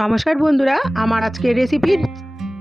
নমস্কার বন্ধুরা, আমার আজকের রেসিপি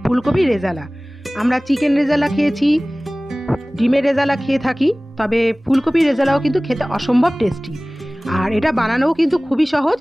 ফুলকপি রেজালা। আমরা চিকেন রেজালা খেয়েছি, ডিমের রেজালা খেয়ে থাকি, তবে ফুলকপি রেজালাও কিন্তু খেতে অসম্ভব টেস্টি আর এটা বানানোও কিন্তু খুবই সহজ।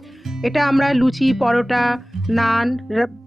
এটা আমরা লুচি, পরোটা, নান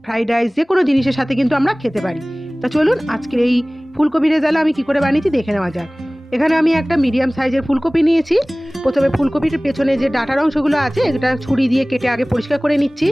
ফ্রাইড রাইস যে কোনো জিনিসের সাথে কিন্তু আমরা খেতে পারি। তা চলুন, আজকের এই ফুলকপি রেজালা আমি কি করে বানিয়েছি দেখে নেওয়া যাক। এখানে আমি একটা মিডিয়াম সাইজের ফুলকপি নিয়েছি। প্রথমে ফুলকপির পেছনে যে ডাটার অংশগুলো আছে, এটা ছুরি দিয়ে কেটে আগে পরিষ্কার করে নিচ্ছি।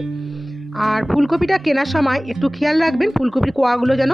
আর ফুলকপিটা কেনার সময় একটু খেয়াল রাখবেন, ফুলকপির কোয়াগুলো যেন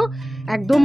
একদম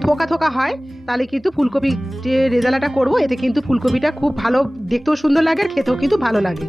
থোকা থোকা হয়, তাহলে কিন্তু ফুলকপি যে রেজালাটা করব, এতে কিন্তু ফুলকপিটা খুব ভালো, দেখতেও সুন্দর লাগে আর খেতেও কিন্তু ভালো লাগে।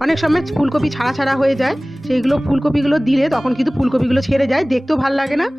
অনেক সময় ফুলকপি ছাড়া ছাড়া হয়ে যায়, সেইগুলো ফুলকপিগুলো দিলে তখন কিন্তু ফুলকপিগুলো ছেড়ে যায়, দেখতেও ভালো লাগে না।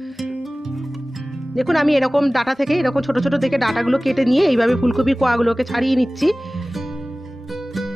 দেখুন, আমি এরকম ডাটা থেকে, এরকম ছোট ছোট থেকে ডাটাগুলো কেটে নিয়ে এইভাবে ফুলকপির কোয়াগুলোকে ছাড়িয়ে নিচ্ছি।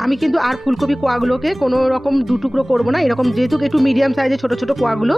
আমি কিন্তু আর ফুলকপি কোয়াগুলোকে কোনো রকম দু টুকরো করব না। এরকম যেহেতু একটু মিডিয়াম সাইজে ছোট ছোট কোয়াগুলো,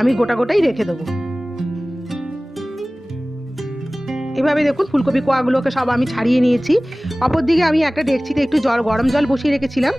আমি গোটা গোটাই রেখে দেবো। এভাবে দেখুন ফুলকপি কোয়াগুলোকে সব আমি ছাড়িয়ে নিয়েছি। অপরদিকে আমি একটা ডেকচিতে একটু জল, গরম জল বসিয়ে রেখেছিলাম।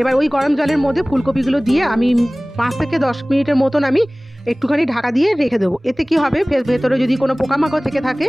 এবার ওই গরম জলের মধ্যে ফুলকপিগুলো দিয়ে আমি পাঁচ থেকে দশ মিনিটের মতন আমি একটুখানি ঢাকা দিয়ে রেখে দেবো। এতে কি হবে? ভেতরে যদি কোনো পোকামাকড় থেকে থাকে,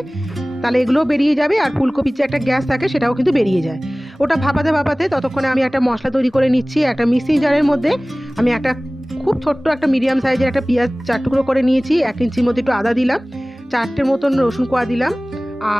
তাহলে এগুলোও বেরিয়ে যাবে। আর ফুলকপির যে একটা গ্যাস থাকে, সেটাও কিন্তু বেরিয়ে যায়। ওটা ভাপাতে ভাপাতে ততক্ষণে আমি একটা মশলা তৈরি করে নিচ্ছি, একটা মিক্সিং জারের মধ্যে। আমি একটা খুব ছোট্ট একটা মিডিয়াম সাইজের একটা পেঁয়াজ চার টুকরো করে নিয়েছি, এক ইঞ্চির মধ্যে একটু আদা দিলাম, চারটের মতন রসুন কোয়া দিলাম,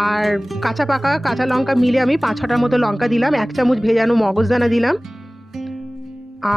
আর কাঁচা পাকা কাঁচা লঙ্কা মিলে আমি পাঁচ ছটার মতো লঙ্কা দিলাম, এক চামচ ভেজানো মগজদানা দিলাম,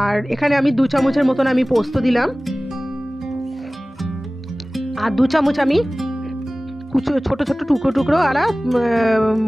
আর এখানে আমি দু চামচের মতন আমি পোস্ত দিলাম, আর দু চামচ আমি কুচো ছোটো ছোটো টুকরো টুকরো আর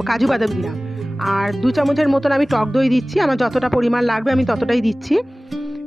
কাজু বাদাম দিলাম। আর দু চামচের মতন আমি টক দই দিচ্ছি। আমার যতটা পরিমাণ লাগবে আমি ততটাই দিচ্ছি।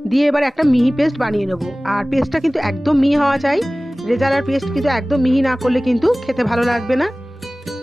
দিয়ে এবার একটা মিহি পেস্ট বানিয়ে নেব। আর পেস্টটা কিন্তু একদম মিহি হওয়া চাই। রেজালার পেস্ট কিন্তু একদম মিহি না করলে কিন্তু খেতে ভালো লাগবে না।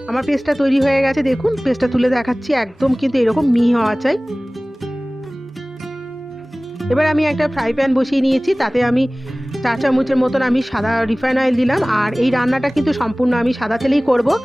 আমার পেস্টটা তৈরি হয়ে গেছে, দেখুন। পেস্টটা তুলে দেখাচ্ছি, একদম কিন্তু এরকম মিহি হওয়া চাই। এবার আমি একটা ফ্রাই প্যান বসিয়ে নিয়েছি, তাতে আমি চার চামচের মতন আমি সাদা রিফাইন অয়েল দিলাম। আর এই রান্নাটা কিন্তু সম্পূর্ণ আমি সাদা তেলেই করব।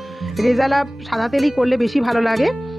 রেজালা সাদা তেলেই করলে বেশি ভালো লাগে।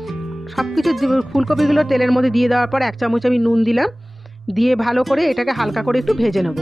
সব কিছু ফুলকপিগুলো তেলের মধ্যে দিয়ে দেওয়ার পর এক চামচ আমি নুন দিলাম। দিয়ে ভালো করে এটাকে হালকা করে একটু ভেজে নেব।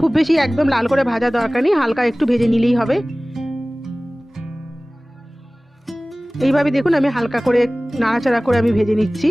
খুব বেশি একদম লাল করে ভাজা দরকার নেই, হালকা একটু ভেজে নিলেই হবে। এইভাবে দেখুন, আমি হালকা করে নাড়াচাড়া করে আমি ভেজে নিচ্ছি।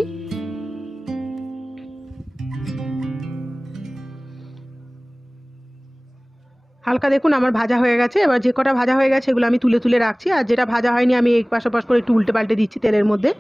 হালকা দেখুন, আমার ভাজা হয়ে গেছে। এবার যে কটা ভাজা হয়ে গেছে, এগুলো আমি তুলে তুলে রাখছি। আর যেটা ভাজা হয়নি, আমি এক পাশ পাশ করে একটু উল্টে পাল্টে দিচ্ছি তেলের মধ্যে।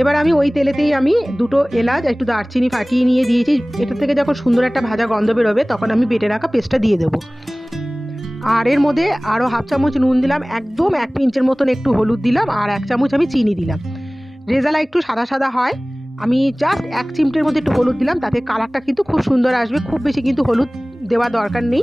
এবার আমি ওই তেলেতেই আমি দুটো এলাচ, একটু দারচিনি ফাটিয়ে নিয়ে দিয়েছি। এটা থেকে যখন সুন্দর একটা ভাজা গন্ধ বেরোবে, তখন আমি বেটে রাখা পেস্টটা দিয়ে দেবো। আর এর মধ্যে আরও হাফ চামচ নুন দিলাম, একদম এক ইঞ্চের মতন একটু হলুদ দিলাম, আর এক চামচ আমি চিনি দিলাম। রেজালা একটু সাদা সাদা হয়। আমি জাস্ট এক চিমটের মধ্যে একটু হলুদ দিলাম, তাতে কালারটা কিন্তু খুব সুন্দর আসবে, খুব বেশি কিন্তু হলুদ দেওয়া দরকার নেই।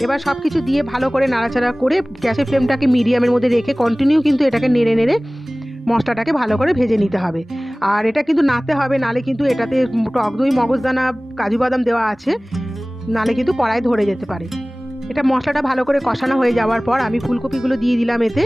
এবার সব কিছু দিয়ে ভালো করে নাড়াচাড়া করে গ্যাসের ফ্লেমটাকে মিডিয়ামের মধ্যে রেখে কন্টিনিউ কিন্তু এটাকে নেড়ে নেড়ে মশলাটাকে ভালো করে ভেজে নিতে হবে। আর এটা কিন্তু নাতে হবে, নালে কিন্তু এটাতে টক দই, মগজদানা, কাজু বাদাম দেওয়া আছে, নালে কিন্তু কড়াই ধরে যেতে পারে। এটা মশলাটা ভালো করে কষানো হয়ে যাওয়ার পর আমি ফুলকপিগুলো দিয়ে দিলাম এতে।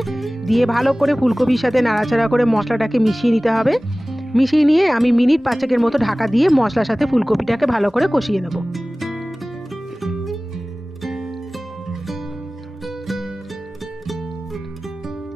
দিয়ে ভালো করে ফুলকপির সাথে নাড়াচাড়া করে মশলাটাকে মিশিয়ে নিতে হবে। মিশিয়ে নিয়ে আমি মিনিট পাঁচেকের মতো ঢাকা দিয়ে মশলার সাথে ফুলকপিটাকে ভালো করে কষিয়ে নেব।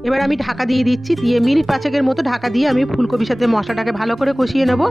এবার আমি ঢাকা দিয়ে দিচ্ছি, দিয়ে মিনিট পাঁচেকের মতো ঢাকা দিয়ে আমি ফুলকপির সাথে মশলাটাকে ভালো করে কষিয়ে নেব।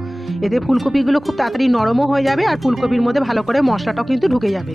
এতে ফুলকপিগুলো খুব তাড়াতাড়ি নরমও হয়ে যাবে আর ফুলকপির মধ্যে ভালো করে মশলাটাও কিন্তু ঢুকে যাবে।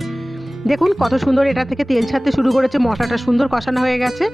দেখুন কত সুন্দর এটা থেকে তেল ছাড়তে শুরু করেছে, মশলাটা সুন্দর কষানো হয়ে গেছে।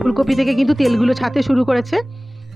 ফুলকপি থেকে কিন্তু তেলগুলো ছাড়তে শুরু করেছে।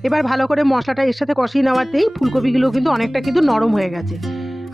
এবার ভালো করে মশলাটা এর সাথে কষিয়ে নেওয়াতেই ফুলকপিগুলো কিন্তু অনেকটা কিন্তু নরম হয়ে গেছে।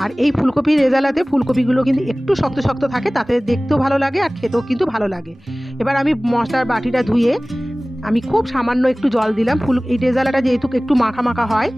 আর এই ফুলকপির রেজালাতে ফুলকপিগুলো কিন্তু একটু শক্ত শক্ত থাকে, তাতে দেখতেও ভালো লাগে আর খেতেও কিন্তু ভালো লাগে। এবার আমি মশলার বাটিটা ধুয়ে আমি খুব সামান্য একটু জল দিলাম। ফুল এই রেজালাটা যেহেতু একটু মাখা মাখা হয়,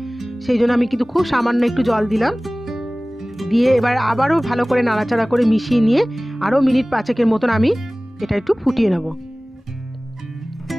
সেই জন্য আমি কিন্তু খুব সামান্য একটু জল দিলাম। দিয়ে এবার আবারও ভালো করে নাড়াচাড়া করে মিশিয়ে নিয়ে আরও মিনিট পাঁচেকের মতন আমি এটা একটু ফুটিয়ে নেব।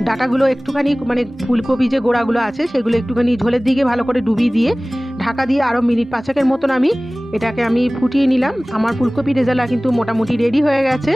ডাটাগুলো একটুখানি মানে ফুলকপি যে গোড়াগুলো আছে, সেগুলো একটুখানি ঝোলের দিকে ভালো করে ডুবিয়ে দিয়ে, ঢাকা দিয়ে আরও মিনিট পাঁচেকের মতন আমি এটাকে আমি ফুটিয়ে নিলাম। আমার ফুলকপি রেজালা কিন্তু মোটামুটি রেডি হয়ে গেছে।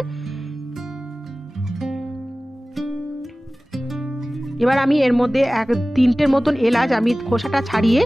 এবার আমি এর মধ্যে এক তিনটের মতন এলাচ আমি খোসাটা ছাড়িয়ে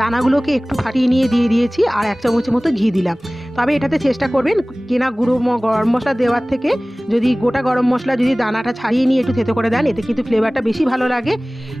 দানাগুলোকে একটু ফাটিয়ে নিয়ে দিয়ে দিয়েছি আর এক চামচের মতো ঘি দিলাম। তবে এটাতে চেষ্টা করবেন কেনা গুঁড়ো গরম মশলা দেওয়ার থেকে যদি গোটা গরম মশলা যদি দানাটা ছাড়িয়ে নিয়ে একটু থেতো করে দেন, এতে কিন্তু ফ্লেভারটা বেশি ভালো লাগে।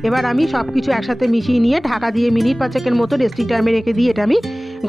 এবার আমি সব কিছু একসাথে মিশিয়ে নিয়ে ঢাকা দিয়ে মিনিট পাঁচেকের মতো রেস্টিং টাইমে রেখে দিয়ে এটা আমি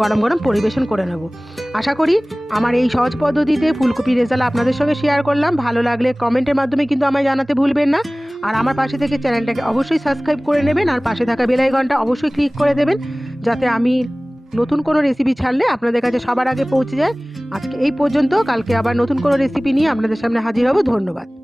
গরম গরম পরিবেশন করে নেব। আশা করি আমার এই সহজ পদ্ধতিতে ফুলকপি রেজালা আপনাদের সঙ্গে শেয়ার করলাম। ভালো লাগলে কমেন্টের মাধ্যমে কিন্তু আমায় জানাতে ভুলবেন না। আর আমার পাশে থেকে চ্যানেলটাকে অবশ্যই সাবস্ক্রাইব করে নেবেন আর পাশে থাকা বেল আইকনটা অবশ্যই ক্লিক করে দেবেন, যাতে আমি নতুন কোনো রেসিপি ছাড়লে আপনাদের কাছে সবার আগে পৌঁছে যায়। আজকে এই পর্যন্ত, কালকে আবার নতুন কোনো রেসিপি নিয়ে আপনাদের সামনে হাজির হব। ধন্যবাদ।